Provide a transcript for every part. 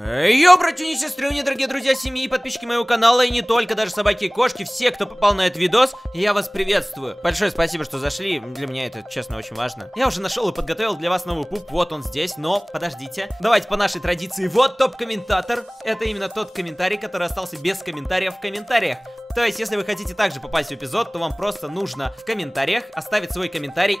Йо, братюни, сестрюни, дорогие друзья семьи, подписчики моего канала и не только, даже собаки и кошки, все, кто попал на этот видос, я вас приветствую. Большое спасибо, что зашли, для меня это, честно, очень важно. Я уже нашел и подготовил для вас новый пуп, вот он здесь, но подождите. Давайте по нашей традиции, вот топ-комментатор. Это именно тот комментарий, который остался без комментариев в комментариях. То есть, если вы хотите также попасть в эпизод, то вам просто нужно в комментариях оставить свой комментарий,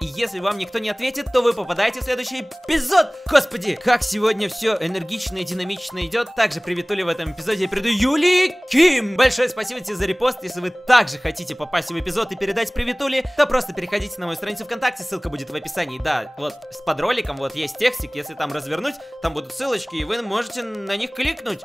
и если вам никто не ответит, то вы попадаете в следующий эпизод. Господи, как сегодня все энергично и динамично идет. Также приветули в этом эпизоде я передаю Юлии Ким. Большое спасибо тебе за репост. Если вы также хотите попасть в эпизод и передать приветули, то просто переходите на мою страницу ВКонтакте, ссылка будет в описании. Да, вот под роликом вот есть текстик, если там развернуть, там будут ссылочки, и вы можете на них кликнуть.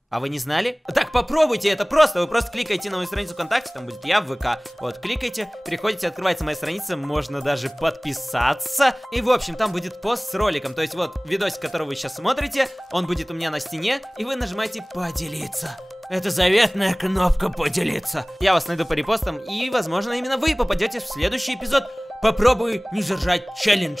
А вы не знали? Так, попробуйте, это просто. Вы просто кликаете на мою страницу ВКонтакте, там будет я в ВК. Вот, кликайте, переходите, открывается моя страница, можно даже подписаться. И, в общем, там будет пост с роликом. То есть, вот, видосик, который вы сейчас смотрите, он будет у меня на стене, и вы нажимаете «Поделиться». Это заветная кнопка «Поделиться». Я вас найду по репостам, и, возможно, именно вы попадете в следующий эпизод «Попробуй не зажать челлендж».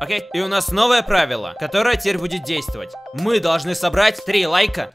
Окей? И у нас новое правило, которое теперь будет действовать. Мы должны собрать три лайка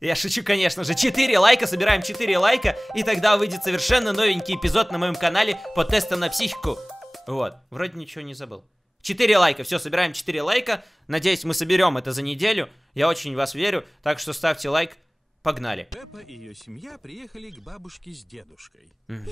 я шучу, конечно же. 4 лайка, собираем 4 лайка, и тогда выйдет совершенно новенький эпизод на моем канале по тесту на психику. Вот, вроде ничего не забыл. 4 лайка, все, собираем 4 лайка. Надеюсь, мы соберем это за неделю. Я очень в вас верю, так что ставьте лайк. Погнали. Пеппа и ее семья приехали к бабушке с дедушкой. Бабушка!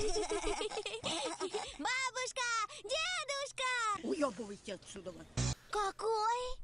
Дедушка! Уебывайте отсюда. Какой?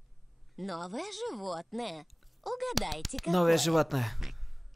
Новое животное. Угадайте, какое? Новое животное.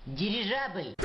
Дирижабль.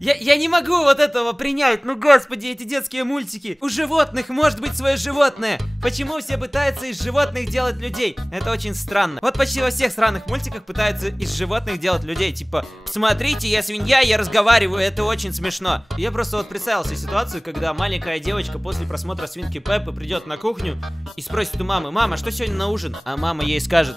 Я, я не могу вот этого принять, ну господи, эти детские мультики. У животных может быть свое животное. Почему все пытаются из животных делать людей? Это очень странно. Вот почти во всех странных мультиках пытаются из животных делать людей. Типа, смотрите, я свинья, я разговариваю, это очень смешно. Я просто вот представил себе ситуацию, когда маленькая девочка после просмотра свинки Пеппы придет на кухню и спросит у мамы, мама, что сегодня на ужин? А мама ей скажет,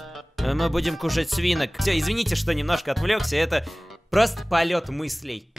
«Э, мы будем кушать свинок. Все, извините, что немножко отвлекся, это просто полет мыслей.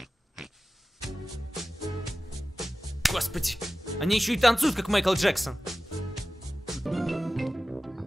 Господи, они еще и танцуют, как Майкл Джексон.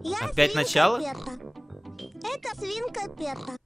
Я Опять свинка начало? Пеппа. Это свинка Пеппа.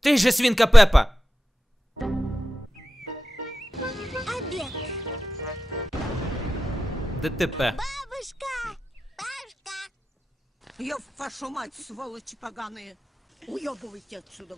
Ты же свинка Пеппа! Обед. ДТП. Бабушка! Бабушка! Я вашу мать, сволочи поганые. Уебывайте отсюда.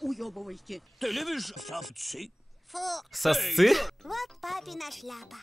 Уебывайте. Ты любишь совцы? Фу, Сосцы? вот папина шляпа.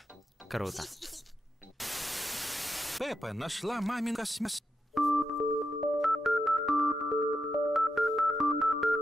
Круто. Пеппа нашла мамин космос.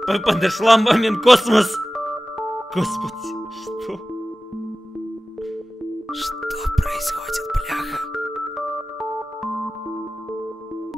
Подошла мамин космос. Господи? Что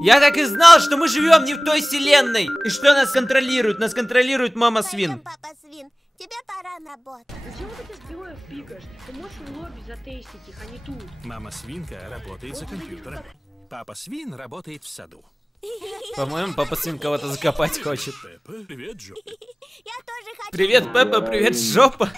Я так и знал, что мы живем не в той вселенной. И что нас контролирует? Нас контролирует мама Пойдем, свин. папа свин. Тебе пора на бот. Зачем ты этих героев пикаешь? Ты можешь в лобби затестить их, а не тут. Мама свинка работает за компьютером. Папа свин работает в саду. По-моему, папа свин кого-то закопать хочет. Пеппа, привет, Джо. Я тоже хочу. Привет, Пеппа, привет, жопа.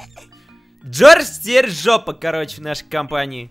Джордж теперь жопа, короче, в нашей компании.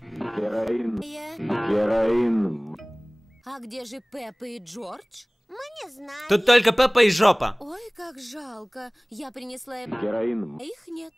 А где же Пеппа и Джордж? Мы не знаем. Тут только Пеппа и жопа. Ой, как жалко. Я принесла им... А их нет.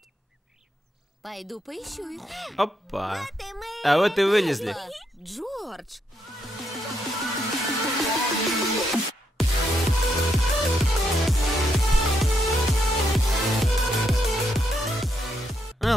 Пойду поищу их. Опа. Вот и мы. А вот и вылезли. Джордж.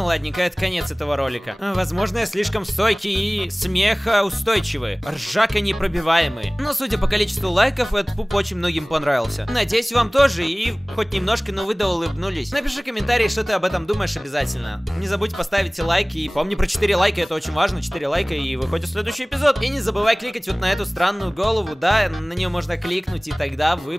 Ладненько, это конец этого ролика. А, Возможно, я слишком стойкий и смехоустойчивый. Ржака непробиваемый. Но судя по количеству лайков, этот пуп очень многим понравился. Надеюсь, вам тоже и хоть немножко, но вы да улыбнулись. Напиши комментарий, что ты об этом думаешь обязательно. Не забудь поставить лайк и помни про 4 лайка, это очень важно. 4 лайка и выходит следующий эпизод. И не забывай кликать вот на эту странную голову, да, на нее можно кликнуть, и тогда вы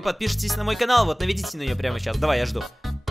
подпишетесь на мой канал. Вот наведите на нее прямо сейчас. Давай, я жду.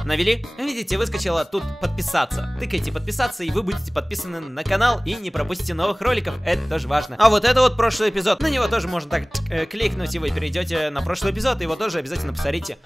Навели? Видите, выскочило тут подписаться. Тыкайте подписаться, и вы будете подписаны на канал и не пропустите новых роликов. Это тоже важно. А вот это вот прошлый эпизод. На него тоже можно так э, кликнуть, и вы перейдете на прошлый эпизод. И его тоже обязательно посмотрите.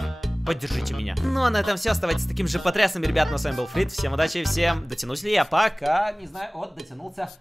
Поддержите меня. Ну а на этом все. Оставайтесь таким же потрясным, ребят. Ну, с вами был Фрид. Всем удачи всем. Дотянусь ли я? Пока. Не знаю. Вот, дотянулся.